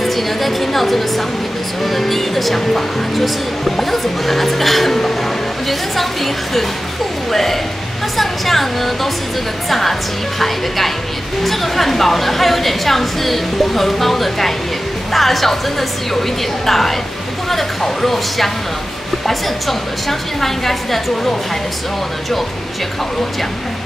自己呢，在听到这个商品的时候的第一个想法啊，就是我们要怎么拿这个汉堡？我觉得这商品很酷哎，它上下呢都是这个炸鸡排的概念。这个汉堡呢，它有点像是荷包的概念，大小真的是有一点大哎。不过它的烤肉香呢还是很重的，相信它应该是在做肉排的时候呢就有涂一些烤肉酱。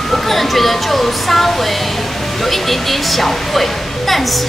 我个人觉得就稍微有一点点小贵，但是。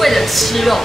为了吃肉，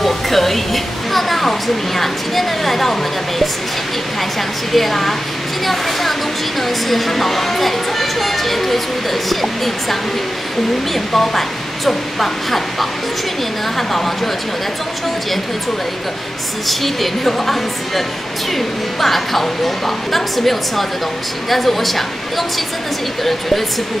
我可以。Hello，大家好，我是米娅，今天呢又来到我们的美食新品开箱系列啦。今天要开箱的东西呢是汉堡王在中秋节推出的限定商品——无面包版。重磅汉堡，去年呢，汉堡王就已经有在中秋节推出了一个十七点六盎司的巨无霸烤牛堡。当时没有吃到这东西，但是我想这东西真的是一个人绝对吃不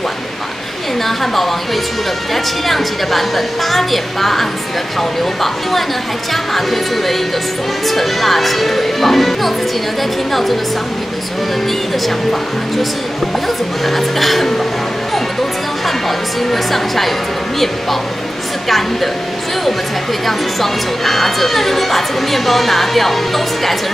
完的吧。今年呢，汉堡王推出了比较轻量级的版本，八点八盎司的烤牛堡。另外呢，还加码推出了一个双层辣鸡腿堡。那我自己呢，在听到这个商品的时候的第一个想法啊，就是我们要怎么拿这个汉堡？因为我们都知道汉堡就是因为上下有这个面。包是干的，所以我们才可以这样子双手拿着。那如果把这个面包拿掉，都是改成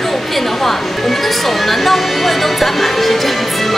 肉片的话，我们的手难道不会都沾满一些酱汁吗？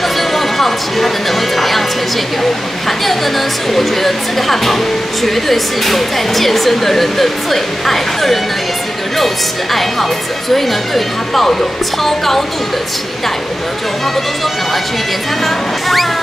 那所以我很好奇，它等等会怎么样呈现给我们看。第二个呢，是我觉得这个汉堡绝对是有在健身的人的最爱。个人呢，也是一个肉食爱好者，所以呢，对于它抱有超高度的期待。我们就话不多说，赶快去点餐吧。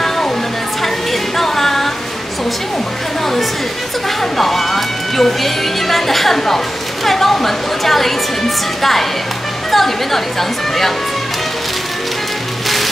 首先，我们看到的是这个汉堡啊，有别于一般的汉堡，它还帮我们多加了一层纸袋，哎，不知道里面到底长什么样子。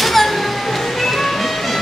这个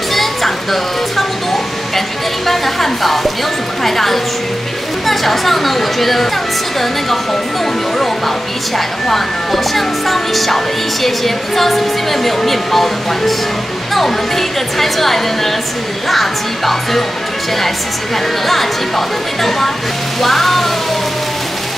其实长得差不多，感觉跟一般的汉堡没有什么太大的区别。大小上呢，我觉得上次的那个红豆牛肉堡比起来的话呢，好像稍微小些些，不知道是不是因为没有面包的关系。那我们第一个猜出来的呢是辣鸡堡，所以我们就。先来试试看这个辣鸡堡的味道吧。哇哦，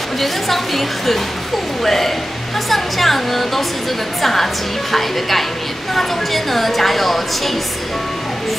我觉得这商品很酷哎，它上下呢都是这个炸鸡排的概念，那它中间呢夹有 cheese、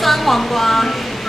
酸黄瓜、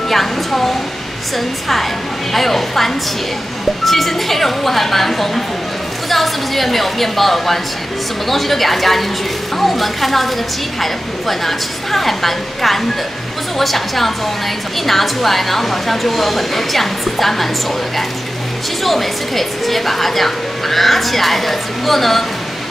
洋葱、生菜，还有番茄，其实内容物还蛮丰富的。不知道是不是因为没有面包的关系，什么东西都给它加进去。然后我们看到这个鸡排的部分啊，其实它还蛮干的，不是我想象中那一种，一拿出来，然后好像就会有很多酱汁沾满手的感觉。其实我们是可以直接把它这样拿起来的，只不过呢，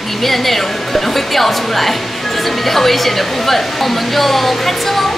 里面的内容物可能会掉出来，这是比较危险的部分。我们就开吃喽。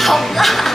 好辣！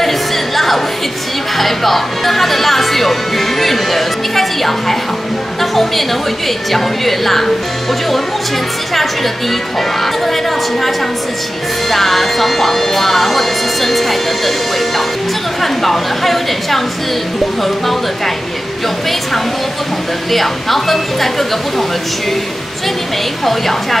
是辣味鸡排堡，那它的辣是有余韵的。一开始咬还好，那后面呢会越嚼越辣。我觉得我目前吃下去的第一口啊，吃不太到其他像是起司啊、酸黄瓜啊，或者是生菜等等的味道。这个汉堡呢，它有点像是组荷包的概念，有常多不同的料，然后分布在各个不同的区域。所以你每一口咬下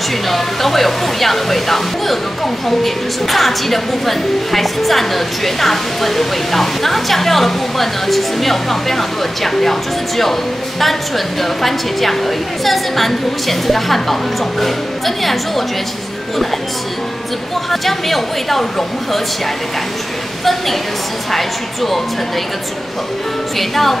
去呢，都会有不一样的味道。不过有个共通点，就是炸鸡的部分还是占了绝大部分的味道。然后酱料的部分呢，其实没有放非常多的酱料，就是只有单纯的番茄酱而已，算是蛮凸显这个汉堡的重点。整体来说，我觉得其实不难吃，只不过它将没有味道融合起来的感觉，分离的食材去做成的一个组合，给到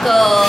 个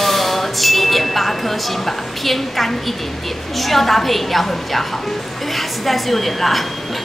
点八颗星吧，偏干一点点，需要搭配。饮料会比较好，因为它实在是有点辣，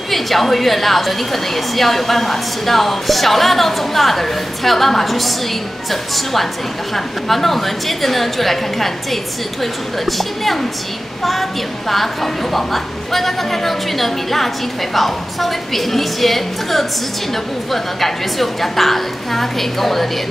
越嚼会越辣，所以你可能也是要有办法吃到小辣到中辣的人，才有办法去适应整吃完整一个汉堡。好，那我们接着呢，就来看看这一次推出的轻量级八点八烤牛堡吧。外观上看上去呢，比辣鸡腿堡稍微扁一些，这个直径的部分呢，感觉是有比较大的，你看它可以跟我的脸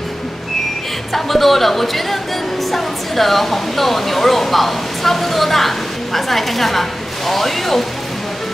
差不多了，我觉得跟上次的红豆牛肉堡差不多大。马上来看看吧。哎呦，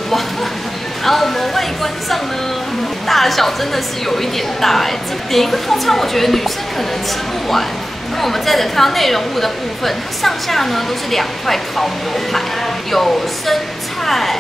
哇！然后我们外观上呢，大小真的是有一点大哎。这点一个套餐，我觉得女生可能吃不完。那我们再来看到内容物的部分，它上下呢都是两块烤牛排，有生菜、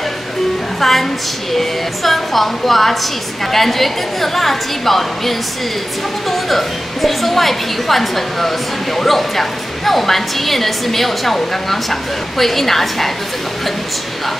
番茄、酸黄瓜、cheese，感觉跟这个辣鸡堡里面是差不多的，只是说外皮换成了是牛肉这样。让我蛮惊艳的是，没有像我刚刚想的，会一拿起来就整个喷汁了。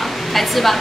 好，开吃吧。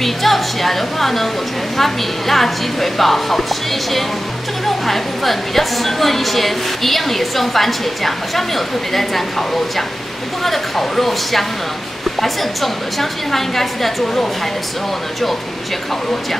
比较起来的话呢，我觉得它比辣鸡腿堡好吃一些。这个肉排的部分比较湿润一些，一样也是用番茄酱，好像没有特别在沾烤肉酱。不过它的烤肉香呢还是很重的，相信它应该是在做肉排的时候呢就有涂一些烤肉酱。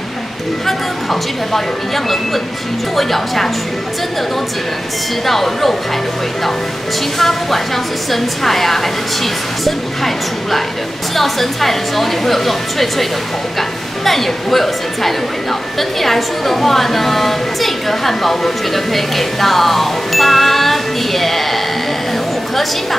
它跟烤鸡腿堡有一样的问题，就我咬下去真的都只能吃到肉排的味道，其他不管像是生菜啊还是 cheese 吃不太出来的。吃到生菜的时候，你会有这种脆脆的口感。但也不会有生菜的味道。整体来说的话呢，这个汉堡我觉得可以给到八点五颗星吧，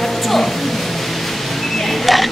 还不错。我觉得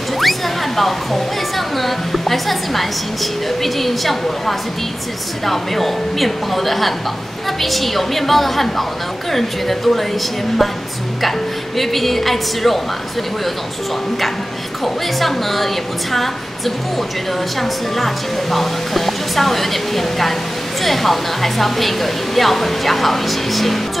这次汉堡口味上呢，还算是蛮新奇的。毕竟像我的话是第一次吃到没有面包的汉堡。那比起有面包的汉堡呢，我个人觉得多了一些满足感，因为毕竟爱吃肉嘛，所以你会有一种爽感。口味上呢也不差，只不过我觉得像是辣鸡腿堡呢，可能就稍微有点偏干，最好呢还是要配一个饮料会比较好一些些。最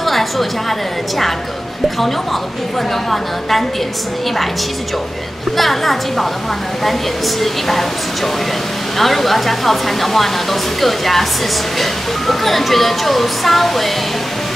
后来说一下它的价格，烤牛堡的部分的话呢，单点是一百七十九元，那辣鸡堡的话呢，单点是一百五十九元。然后如果要加套餐的话呢，都是各加四十元。我个人觉得就稍微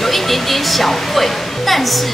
有一点点小贵，但是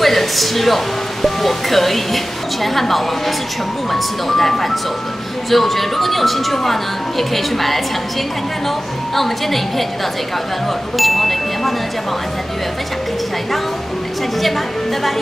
为了吃肉，我可以。目前汉堡王呢是全部门市都有在贩售的，所以我觉得如果你有兴趣的话呢，也可以去买来尝鲜看看喽。那我们今天的影片就到这里告一段落。如果喜欢我的影片的话呢，记得帮我按赞、订阅、分享、开启小铃铛哦。我们下期见吧，拜拜。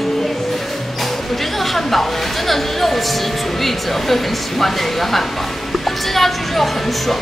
我觉得这个汉堡呢，真的是肉食主义者会很喜欢的一个汉堡。吃下去就很爽。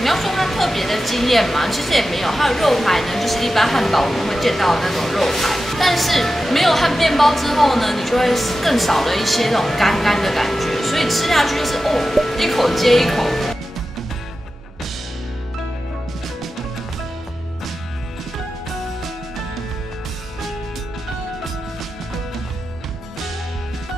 你要说它特别的惊艳吗？其实也没有。它的肉排呢，就是一般汉堡我们会见到的那种肉排，但是包之后呢，你就会更少了一些那种干干的感觉，所以吃下去就是哦，一口接一口。